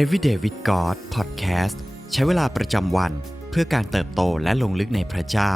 Everyday with God Podcast ใช้เวลาประจำวันเพื่อการเติบโตและลงลึกในพระเจ้า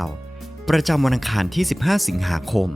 ประจำวันอังคารที่ 15 สิงหาคม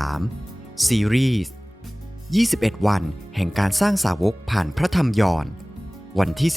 2023 ซีรีส์21 วันแห่งการสร้างสาวกผ่านพระธรรมยอนวันที่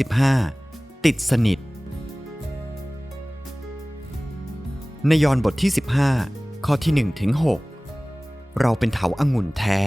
15 ติดสนิท ในยอห์นบทที่ 15 ข้อที่1ถึง6เราเป็นเถาองุ่นแท้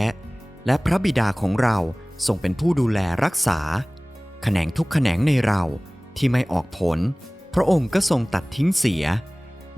และพระบิดาของเรา ทรงเป็นผู้ดูแลรักษา แขนงทุกแขนงในเราที่ไม่ออกผล พระองค์ก็ทรงตัดทิ้งเสีย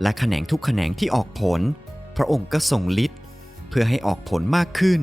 และแขนงทุกแขนงที่ออกผล พระองค์ก็ทรงฤทธิ์เพื่อให้ออกผลมากขึ้น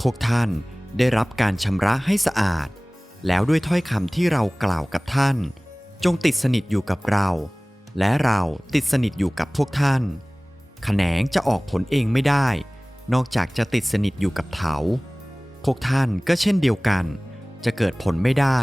พวกท่านได้รับการชำระให้สะอาด แล้วด้วยถ้อยคำที่เรากล่าวกับท่าน จงติดสนิทอยู่กับเรา และเราติดสนิทอยู่กับพวกท่าน แขนงจะออกผลเองไม่ได้ นอกจากจะติดสนิทอยู่กับเถา พวกท่านก็เช่นเดียวกัน จะเกิดผลไม่ได้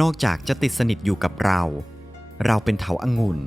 นอกจากจะติดสนิทอยู่กับเรา เราเป็นเถาอางุ่น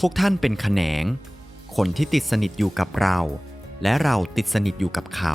พวกท่านเป็นแขนง คนที่ติดสนิทอยู่กับเรา และเราติดสนิทอยู่กับเขา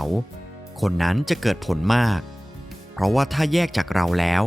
คนนั้นจะเกิดผลมาก เพราะว่าถ้าแยกจากเราแล้ว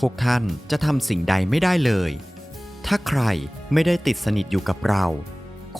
พวกท่านจะทำสิ่งใดไม่ได้เลย ถ้าใครไม่ได้ติดสนิทอยู่กับเรา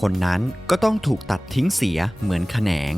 คนนั้นก็ต้องถูกตัดทิ้งเสียเหมือนแขนง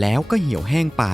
แล้วก็เหี่ยวแห้งไป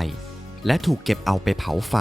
และถูกเก็บเอาไปเผาไฟ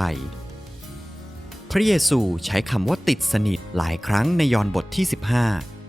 พระเยซูใช้คำว่าติดสนิทหลายครั้งในยอห์นบทที่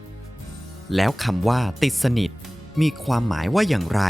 15 แล้วคำว่าติดสนิทมีความหมายว่าอย่างไร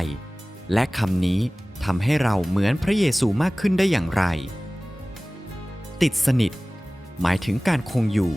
และคำนี้ทำให้เราเหมือนพระเยซูมากขึ้นได้อย่างไร ติดสนิท หมายถึงการคงอยู่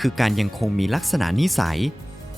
คือการยังคงมีลักษณะนิสัย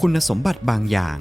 คุณสมบัติบางอย่าง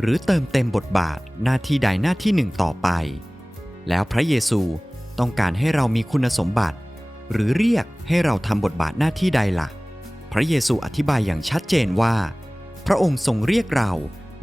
หรือเติมเต็มบทบาทหน้าที่ใดหน้าที่หนึ่งต่อไป แล้วพระเยซู ต้องการให้เรามีคุณสมบัติ หรือเรียกให้เราทำบทบาทหน้าที่ใดล่ะ พระเยซูอธิบายอย่างชัดเจนว่า พระองค์ทรงเรียกเรา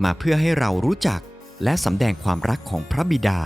มาเพื่อให้เรารู้จักและสำแดงความรักของพระบิดา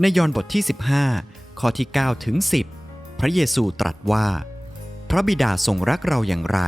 ในยอห์นบทที่ 15 ข้อที่ 9 ถึง 10 พระเยซูตรัสว่า พระบิดาทรงรักเราอย่างไร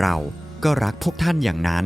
เราก็รักพวกท่านอย่างนั้น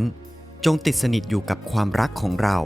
จงติดสนิทอยู่กับความรักของเรา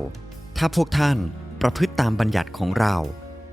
ถ้าพวกท่านประพฤติตามบัญญัติของเรา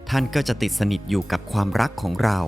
ท่านก็จะติดสนิทอยู่กับความรักของเรา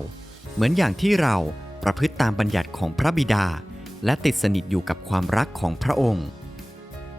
เหมือนอย่างที่เราประพฤติตามบัญญัติของพระบิดา และติดสนิทอยู่กับความรักของพระองค์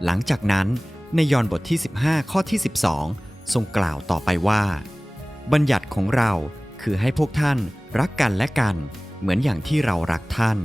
หลังจากนั้นในยอห์นบทที่ 15 ข้อที่ 12 ทรงกล่าวต่อไปว่า บัญญัติของเราคือให้พวกท่านรักกันและกัน เหมือนอย่างที่เรารักท่าน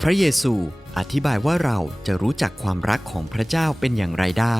พระเยซูอธิบายว่าเราจะรู้จักความรักของพระเจ้าเป็นอย่างไรได้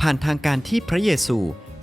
ผ่านทางการที่พระเยซู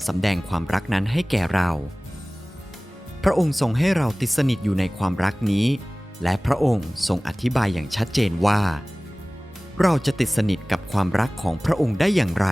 สำแดงความรักนั้นให้แก่เรา พระองค์ทรงให้เราติดสนิทอยู่ในความรักนี้ และพระองค์ทรงอธิบายอย่างชัดเจนว่า เราจะติดสนิทกับความรักของพระองค์ได้อย่างไร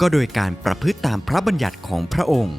ก็โดยการประพฤติตามพระบัญญัติของพระองค์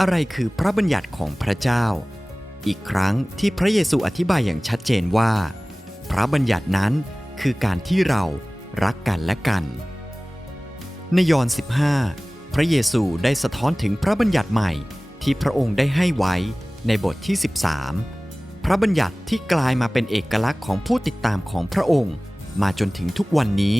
อะไรคือพระบัญญัติของพระเจ้า อีกครั้งที่พระเยซูอธิบายอย่างชัดเจนว่า พระบัญญัตินั้นคือการที่เรารักกันและกัน ในยอห์น15 พระเยซูได้สะท้อนถึงพระบัญญัติใหม่ที่พระองค์ได้ให้ไว้ในบทที่ 13 พระบัญญัติที่กลายมาเป็นเอกลักษณ์ของผู้ติดตามของพระองค์ มาจนถึงทุกวันนี้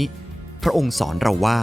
พระองค์สอนเราว่า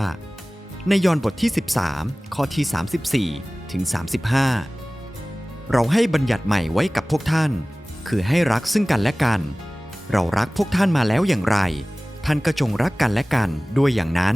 ในยอห์นบทที่ 13 ข้อที่ 34 ถึง 35 เราให้บัญญัติใหม่ไว้กับพวกท่าน คือให้รักซึ่งกันและกัน เรารักพวกท่านมาแล้วอย่างไร ท่านก็จงรักกันและกันด้วยอย่างนั้น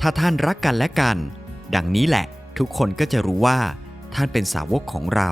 ถ้าท่านรักกันและกัน ดังนี้แหละทุกคนก็จะรู้ว่าท่านเป็นสาวกของเรา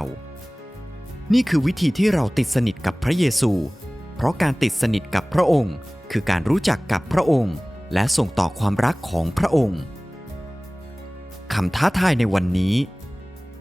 นี่คือวิธีที่เราติดสนิทกับพระเยซู เพราะการติดสนิทกับพระองค์ คือการรู้จักกับพระองค์ และส่งต่อความรักของพระองค์คำท้าทายในวันนี้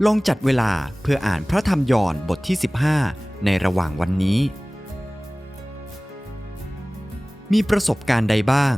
ลองจัดเวลาเพื่ออ่านพระธรรมยอห์นบทที่ 15 ในระหว่างวันนี้ มีประสบการณ์ใดบ้าง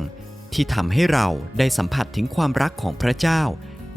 ที่ทำให้เราได้สัมผัสถึงความรักของพระเจ้า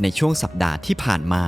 ในช่วงสัปดาห์ที่ผ่านมา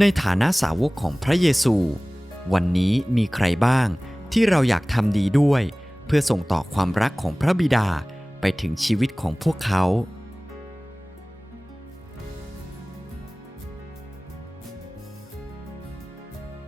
ในฐานะสาวกของพระเยซู วันนี้มีใครบ้างที่เราอยากทำดีด้วย เพื่อส่งต่อความรักของพระบิดาไปถึงชีวิตของพวกเขา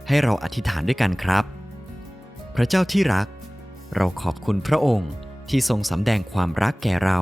ให้เราอธิษฐานด้วยกันครับ พระเจ้าที่รัก เราขอบคุณพระองค์ ที่ทรงสำแดงความรักแก่เรา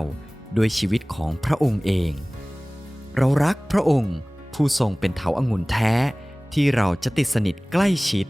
ด้วยชีวิตของพระองค์เอง เรารักพระองค์ผู้ทรงเป็นเถาอางุ่นแท้ที่เราจะติดสนิทใกล้ชิด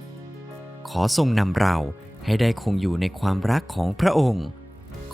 ขอทรงนำเราให้ได้คงอยู่ในความรักของพระองค์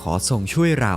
ขอทรงช่วยเรา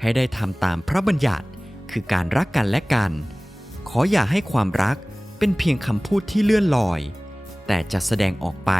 ให้ได้ทำตามพระบัญญัติคือการรักกันและกัน ขออย่าให้ความรักเป็นเพียงคำพูดที่เลื่อนลอย แต่จะแสดงออกไป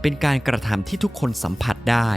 เป็นการกระทำที่ทุกคนสัมผัสได้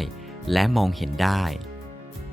และมองเห็นได้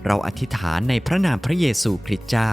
เราอธิษฐานในพระนามพระเยซูคริสต์เจ้า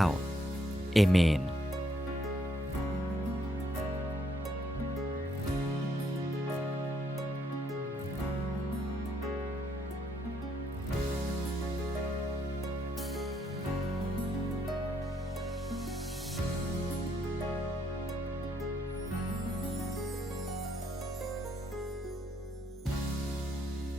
เอเมน